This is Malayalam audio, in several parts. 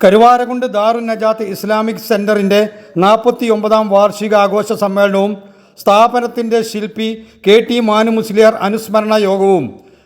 കരുവാരകുണ്ട് ദാറുൻ നജാത്ത് ഇസ്ലാമിക് സെന്ററിന്റെ നാൽപ്പത്തി ഒമ്പതാം വാർഷികാഘോഷ സമ്മേളനവും സ്ഥാപനത്തിന്റെ ശില്പി കെ ടി മാനു മുസ്ലിയാർ അനുസ്മരണ യോഗവും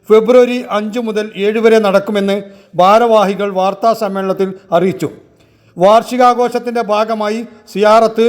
ഫെബ്രുവരി അഞ്ച് മുതൽ ഏഴ് വരെ നടക്കുമെന്ന് ഭാരവാഹികൾ വാർത്താ സമ്മേളനത്തിൽ അറിയിച്ചു. വാർഷികാഘോഷത്തിന്റെ ഭാഗമായി സിയാറത്ത്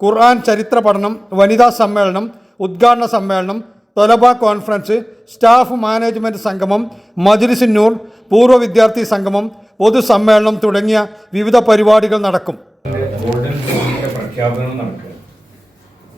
ഖുർആൻ ചരിത്ര പഠനം വനിതാ സമ്മേളനം ഉദ്ഘാടന സമ്മേളനം തൊലബ കോൺഫറൻസ് സ്റ്റാഫ് മാനേജ്മെന്റ് സംഗമം മജ്ലിസിന്നൂർ പൂർവ വിദ്യാർത്ഥി സംഗമം പൊതുസമ്മേളനം തുടങ്ങിയ വിവിധ പരിപാടികൾ നടക്കും.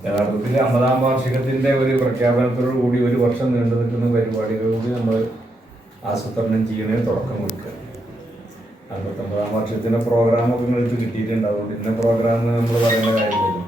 യഥാർത്ഥത്തിൽ അമ്പതാം വാർഷികത്തിന്റെ ഒരു പ്രഖ്യാപനത്തോടു കൂടി ഒരു വർഷം നീണ്ടു നിൽക്കുന്ന പരിപാടികൾ കൂടി നമ്മൾ ആസൂത്രണം ചെയ്യുന്നതിന് തുടക്കം കൊടുക്കുക അമ്പത്തൊമ്പതാം വർഷത്തിന്റെ പ്രോഗ്രാമൊക്കെ നിങ്ങൾക്ക് കിട്ടിയിട്ടുണ്ട്. അതുകൊണ്ട് ഇന്ന പ്രോഗ്രാം നമ്മൾ പറയുന്ന കാര്യമില്ലല്ലോ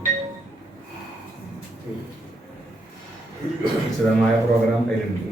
വിശദമായ പ്രോഗ്രാം അതിലുണ്ട്.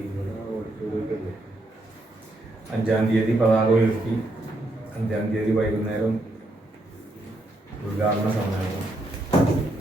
അഞ്ചാം തീയതി പതാക ഉയർത്തി. അഞ്ചാം തീയതി വൈകുന്നേരം ഉദ്ഘാടന സമ്മേളനം.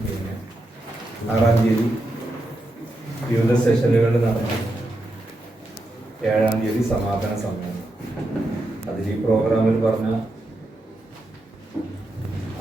പിന്നെ ആറാം തീയതി വിവിധ സെഷനുകൾ നടന്നു ഏഴാം തീയതി സമാപന സമ്മേളനം. അതിൽ ഈ പ്രോഗ്രാമിൽ പറഞ്ഞ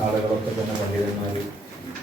ആളുകളൊക്കെ തന്നെ പണ്ഡിതന്മാർ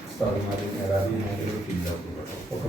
ഉസ്താദന്മാർ മേധാവിമാർ ഒക്കെ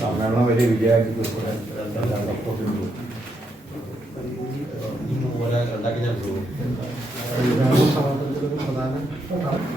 സമ്മേളനം എല്ലാം സപ്പോർട്ടുണ്ട്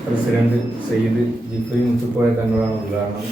പ്രസിഡന്റ് സെയ്ദ് ജിഫ്രി മുത്തുക്കോയ തങ്ങളാണ് ഉദ്ഘാടനം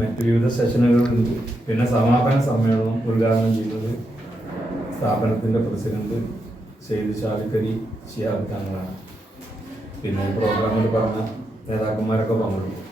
മറ്റു വിവിധ സെഷനുകളുണ്ട്. പിന്നെ സമാപന സമ്മേളനം ഉദ്ഘാടനം ചെയ്തത് സ്ഥാപനത്തിന്റെ പ്രസിഡന്റ് സെയ്ദ് ഷാലിക്കരി ഷിയാബ് തങ്ങളാണ്. പിന്നെ ഈ പ്രോഗ്രാമിൽ പറഞ്ഞ നേതാക്കന്മാരൊക്കെ പങ്കെടുക്കും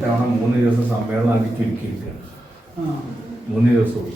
തവണ മൂന്ന് ദിവസം സമ്മേളനമാക്കി ചുരുക്കിയിരിക്കുകയാണ്. മൂന്ന് ദിവസവും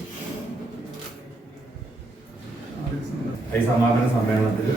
ഈ സമാപന സമ്മേളനത്തിൽ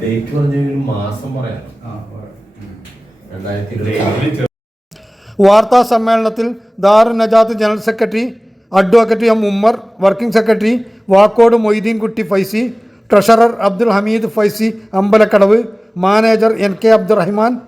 ഡേറ്റ് പറഞ്ഞ ഒരു മാസം പറയാം. ആ, രണ്ടായിരത്തി ഇരുപത്തി വാർത്താ സമ്മേളനത്തിൽ Darun Najat general secretary advocate M Ummer working secretary Vakkode Moideenkutty Faizy treasurer Abdul Hameed Faizy Ambalakkadavu manager N K Abdurahman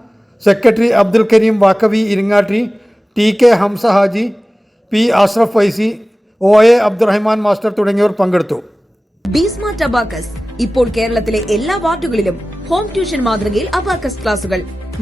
secretary Abdul Kareem Vakkavi Iringatti T K Hamsa Haji P Ashraf Faizy O A Abdurahman master തുടങ്ങിയവർ പങ്കെടുത്തു. ടബാക്കസ് ഇപ്പോൾ കേരളത്തിലെ എല്ലാ വാർഡുകളിലും ഹോം ട്യൂഷൻ മാതൃകയിൽ അബാക്കസ് ക്ലാസുകൾ.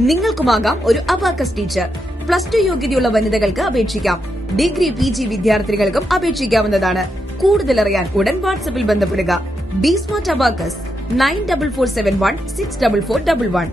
നിങ്ങൾക്കുമാകാം ഒരു അബാക്കസ് ടീച്ചർ. പ്ലസ് ടു യോഗ്യതയുള്ള വനിതകൾക്ക് അപേക്ഷിക്കാം. ഡിഗ്രി പി ജി വിദ്യാർത്ഥികൾക്കും അപേക്ഷിക്കാവുന്നതാണ്. കൂടുതൽ അറിയാൻ ഉടൻ വാട്സ്ആപ്പിൽ ബന്ധപ്പെടുക. B smart abacus nine double four seven one six double four double one.